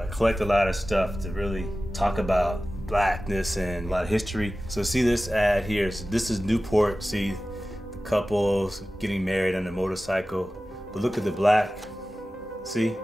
I collect a lot of stuff to really talk about blackness and a lot of history. So see this ad here. So this is Newport. See the couples getting married on a motorcycle. But look at the black. See?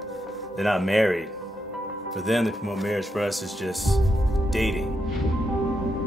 They're not married. For them, they promote marriage. For us, it's just dating.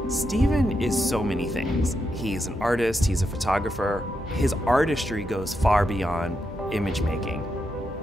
Steven is so many things. He's an artist, he's a photographer. His artistry goes far beyond image making.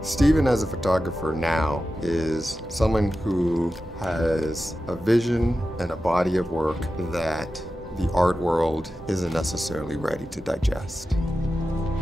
Steven, as a photographer now, is someone who has a vision and a body of work that the art world isn't necessarily ready to digest.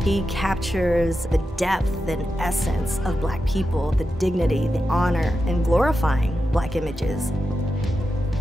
He captures the depth and essence of black people, the dignity, the honor, and glorifying black images.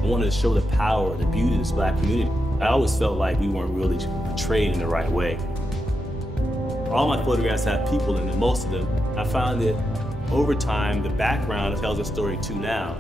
I wanted to show the power, the beauty of this black community. I always felt like we weren't really portrayed in the right way. All my photographs have people in them, most of them. I found that over time, the background tells a story too now.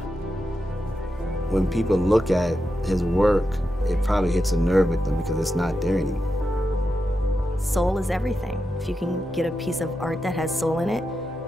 When people look at his work, it probably hits a nerve with them because it's not there anymore. Soul is everything. If you can get a piece of art that has soul in it,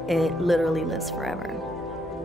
it literally lives forever.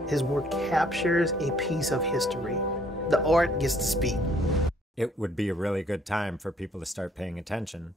His work captures a piece of history. The art gets to speak. It would be a really good time for people to start paying attention